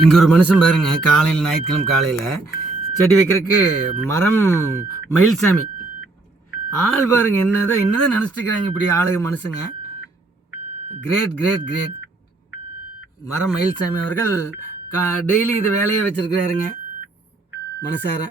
இங்கே ஒரு மனுஷன் பாருங்க காலையில் ஞாயிற்றுக்கிழமை காலையில் செடி வைக்கிறதுக்கு மரம் மயில்சாமி. ஆள் பாருங்க என்னதான் என்னதான் நினச்சிக்கிறாங்க இப்படி ஆளுங்க மனுஷங்க. கிரேட் கிரேட் கிரேட் மரம் மயில்சாமி அவர்கள் கா டெய்லி இது வேலையை வச்சுருக்கிறாருங்க. மனசார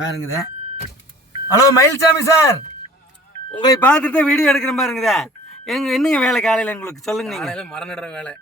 பாருங்கதே ஹலோ மயில்சாமி சார் உங்களை பார்த்துட்டு வீடியோ எடுக்கிறேன் பாருங்கதே எங்க என்னங்க வேலை காலையில் உங்களுக்கு? சொல்லுங்க நீங்கள் மரம் நடுற வேலை.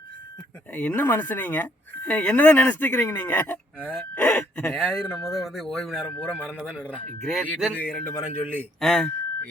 என்ன மனுஷன் நீங்க? என்னதான் நினைச்சிருக்கிறீங்க நீங்க? ஞாயிறு நம்ம தான் வந்து ஓய்வு நேரம் பூரா மரம் தான் நடுறோம் கிரேட் இரண்டு மரம் சொல்லி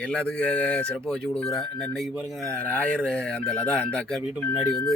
எல்லாத்துக்கும் சிறப்பாக வச்சு கொடுக்குறேன் இன்னைக்கு பாருங்க ராயர் அந்த லதா அந்த அக்கா வீட்டு முன்னாடி வந்து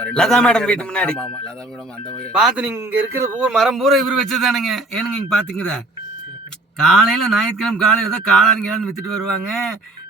ரெண்டு லதா மேடம் வீட்டு முன்னாடி. ஆமா, லதா மேடம் அந்த மாதிரி. பார்த்து நீங்க இங்க இருக்கிற பூரா மரம் பூரா இவர் வச்சதானுங்க. ஏனுங்க இங்க பாத்துக்குதா காலையில ஞாயிற்றுக்கிழமை காலையில ஏதோ காளான் கிளான்னு வித்துட்டு வருவாங்க.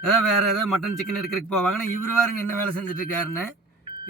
ஏதோ வேற ஏதோ மட்டன் சிக்கன் எடுக்கிறதுக்கு போவாங்கன்னா இவர் பாருங்க என்ன வேலை செஞ்சுட்டு இருக்காருன்னு.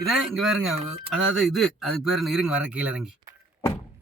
இதே இங்கே பாருங்க. அதாவது இது அதுக்கு பேர் இருங்க வர கீழே இறங்கி.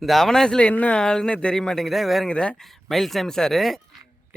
இந்த அவனாசில் என்ன ஆளுன்னு தெரிய மாட்டேங்குதே. வேறுங்குதே மயில்சாமி சார்.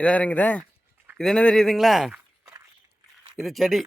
இதாக இருங்குதே இது. என்ன தெரியுதுங்களா? இது செடி.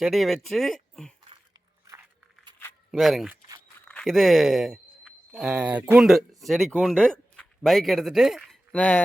செடியை வச்சு வேறுங்க இது கூண்டு செடி கூண்டு. பைக் எடுத்துகிட்டு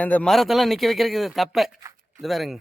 இந்த மரத்தெல்லாம் நிற்க வைக்கிறதுக்கு இது தப்பை. இது வேறுங்க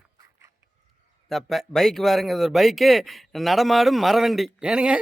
தப்பை. பைக் பாருங்க ஒரு பைக்கு. நடமாடும் மரவண்டி. ஏனுங்க?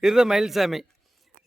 இதுதான் மயில்சாமி.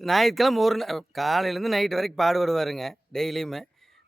ஞாயிற்றுக்கிழமை ஒரு காலையிலேருந்து நைட்டு வரைக்கும் பாடுபடுவாருங்க டெய்லியுமே.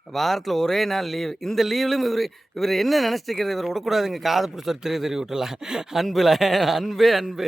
வாரத்தில் ஒரே நாள் லீவு. இந்த லீவ்லையும் இவர் இவர் என்ன நினச்சிக்கிறது? இவர் விடக்கூடாதுங்க. காதை பிடிச்ச ஒரு தெரிய தெரிய விட்டுலாம். அன்பில் அன்பு அன்பு.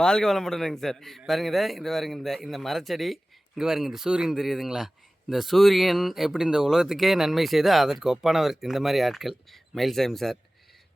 வாழ்க வளமுடனுங்க சார். பாருங்க இதை இந்த பாருங்க இந்த இந்த மரச்செடி. இங்கே பாருங்க இந்த சூரியன் தெரியுதுங்களா? இந்த சூரியன் எப்படி இந்த உலகத்துக்கே நன்மை செய்தால் அதற்கு ஒப்பானவர் இந்த மாதிரி ஆட்கள். மயில்சாமி சார்.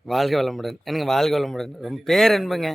வாழ்க வளமுடன். எனக்கு வாழ்க வளமுடன்? ரொம்ப பேரன்புங்க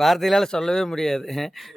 வார்த்தைகளால் சொல்லவே முடியாது.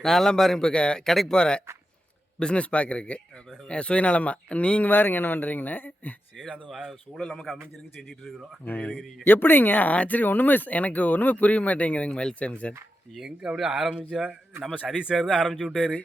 நான்லாம் பாருங்க இப்போ க கடைக்கு போகிறேன் பிஸ்னஸ் பார்க்குறக்கு சுயநலமாக நீங்கள் பாருங்க என்ன பண்ணுறீங்கன்னு. எப்படிங்க? ஆச்சரியம். ஒன்றுமே எனக்கு ஒன்றுமே புரிய மாட்டேங்குதுங்க மயில்சாமி சார். எங்க அப்படியே ஆரம்பிச்சா நம்ம சதீஷ் சார் தான் ஆரம்பிச்சு விட்டாரு.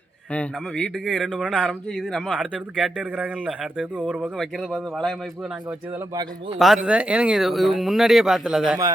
நம்ம வீட்டுக்கு இரண்டு மணி நேரம் ஆரம்பிச்சு இது நம்ம அடுத்தடுத்து கேட்டே இருக்கிறாங்கல்ல. அடுத்தடுத்து ஒவ்வொரு பக்கம் வைக்கிறத பார்த்து வளைய அமைப்பு நாங்கள் வச்சதெல்லாம் பார்க்கும்போது பார்த்ததா எனக்கு இது? முன்னாடியே பார்த்தல நம்ம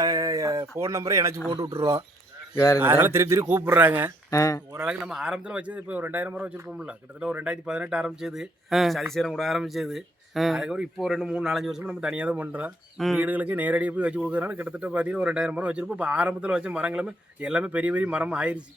ஃபோன் நம்பரை இணைச்சு போட்டு விட்டுருவோம். அதனால திருப்பி திருப்பி கூப்பிடுறாங்க. ஓரளவுக்கு நம்ம ஆரம்பத்தில் வச்சது இப்போ ரெண்டாயிரம் முறை வச்சிருப்போம்ல. கிட்டத்தட்ட ஒரு ரெண்டாயிரத்தி பதினெட்டு ஆரம்பிச்சது. சதிசேரம் கூட ஆரம்பிச்சது. அதுக்கப்புறம் இப்போ ரெண்டு மூணு நாலஞ்சு வருஷம் நம்ம தனியாக தான் பண்ணுறோம். வீடுகளுக்கு நேரடியாக போய் வச்சு கொடுக்குறதுனால கிட்டத்தட்ட பார்த்தீங்கன்னா ஒரு ரெண்டாயிரம் மரம் வச்சிருப்போம். இப்போ ஆரம்பத்தில் வச்ச மரங்களுமே எல்லாமே பெரிய பெரிய மரம் ஆயிருச்சு.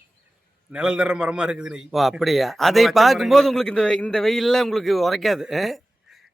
நிழல் தர மரமாக இருக்குது இன்னைக்கு. ஓ அப்படியா? அதை பார்க்கும்போது உங்களுக்கு இந்த இந்த வெயிலில் உங்களுக்கு உரைக்காது?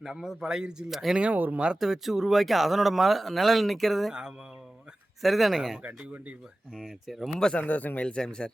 நம்ம பழகிருச்சு இல்லை ஏனுங்க ஒரு மரத்தை வச்சு உருவாக்கி அதனோட மர நிழல் நிற்கிறது ஆமாம் சரிதானுங்க. கண்டிப்பாக கண்டிப்பாக சரி. ரொம்ப சந்தோஷங்க மயில்சாமி சார்.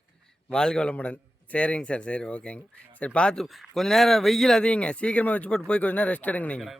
வாழ்க வளமுடன். சரிங்க சார் சரி ஓகேங்க. சரி பார்த்து கொஞ்ச நேரம் வெயில் அதிகங்க. சீக்கிரமாக வச்சு போட்டு போய் கொஞ்ச நேரம் ரெஸ்ட் எடுங்க நீங்கள்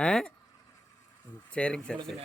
ஆ? சரிங்க சார் சரி.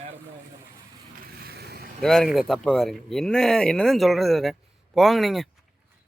இது பாருங்க இது தப்பை பாருங்க. என்ன என்னதான் சொல்கிறது வேறு போங்க நீங்கள்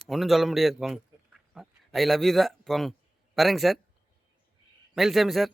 ஒன்றும் சொல்ல முடியாது போங்க. ஐ லவ் யூ தான் போங்க. வரேங்க சார். மயில்சாமி சார்.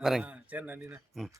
வரேங்க. சரி நன்றி ம்.